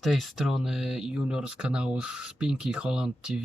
tej strony Junior z kanału Spinky Holland TV.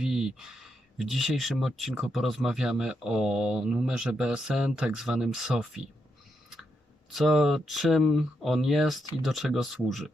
W dzisiejszym odcinku porozmawiamy o numerze BSN, tak zwanym SOFI. Co, czym on jest i do czego służy.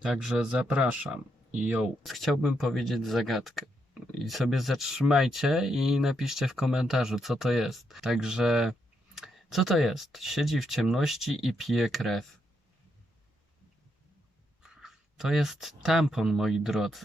Także zapraszam. Yo. Chciałbym powiedzieć zagadkę. I sobie zatrzymajcie i napiszcie w komentarzu, co to jest. Także, co to jest? Siedzi w ciemności i pije krew. To jest tampon, moi drodzy.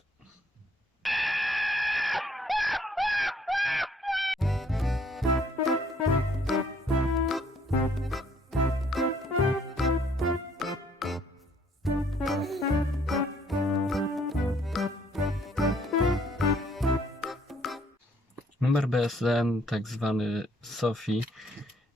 Numer BSN, tak zwany SOFI,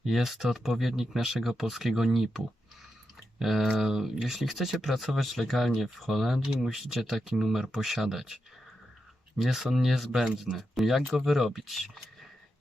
jest to odpowiednik naszego polskiego NIP-u. E, Jeśli chcecie pracować legalnie w Holandii, musicie taki numer posiadać. Jest on niezbędny. Jak go wyrobić?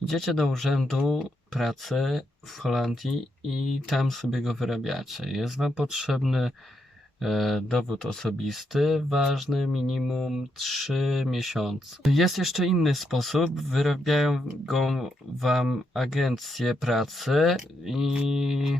Idziecie do urzędu pracy w Holandii i tam sobie go wyrabiacie. Jest Wam potrzebny e, dowód osobisty, ważny minimum 3 miesiące. Jest jeszcze inny sposób. Wyrabiają go Wam agencje pracy i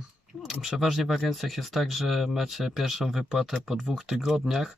Przeważnie w agencjach jest tak, że macie pierwszą wypłatę po dwóch tygodniach.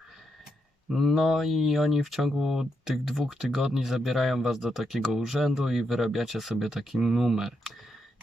No i oni w ciągu tych dwóch tygodni zabierają was do takiego urzędu i wyrabiacie sobie taki numer.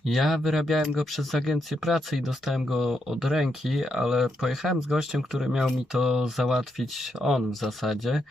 Ja wyrabiałem go przez agencję pracy i dostałem go od ręki, ale pojechałem z gościem, który miał mi to załatwić on w zasadzie.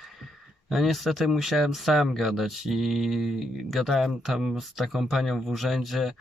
No niestety musiałem sam gadać i gadałem tam z taką panią w urzędzie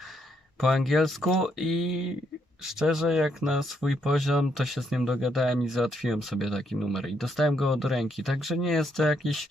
po angielsku i szczerze jak na swój poziom to się z nim dogadałem i załatwiłem sobie taki numer i dostałem go od ręki, także nie jest to jakiś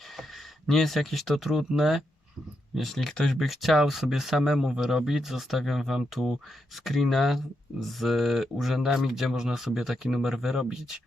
nie jest jakieś to trudne. Jeśli ktoś by chciał sobie samemu wyrobić, zostawiam wam tu screena z urzędami, gdzie można sobie taki numer wyrobić.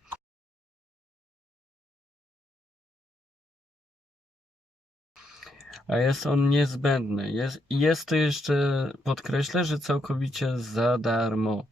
A jest on niezbędny. Jest, jest to jeszcze, podkreślę, że całkowicie za darmo.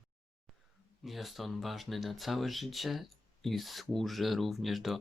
Jest on ważny na całe życie i służy również do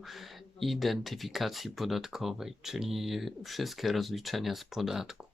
identyfikacji podatkowej, czyli wszystkie rozliczenia z podatku.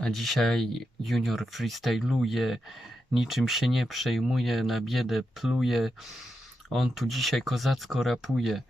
A dzisiaj Junior freestyluje, niczym się nie przejmuje, na biedę pluje. On tu dzisiaj kozacko rapuje.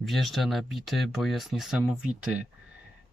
Wjeżdża na bity, bo jest niesamowity.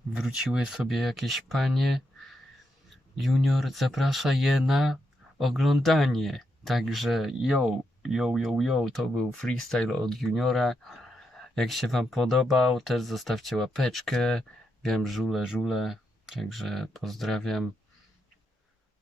Wróciły sobie jakieś panie. Junior zaprasza je na oglądanie. Także yo, yo, yo, yo, to był freestyle od Juniora. Jak się Wam podobał, też zostawcie łapeczkę. Wiem, żule, żule. Także pozdrawiam.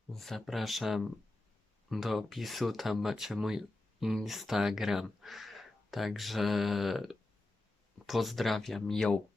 Zapraszam do opisu, tam macie mój Instagram. Także pozdrawiam, yo.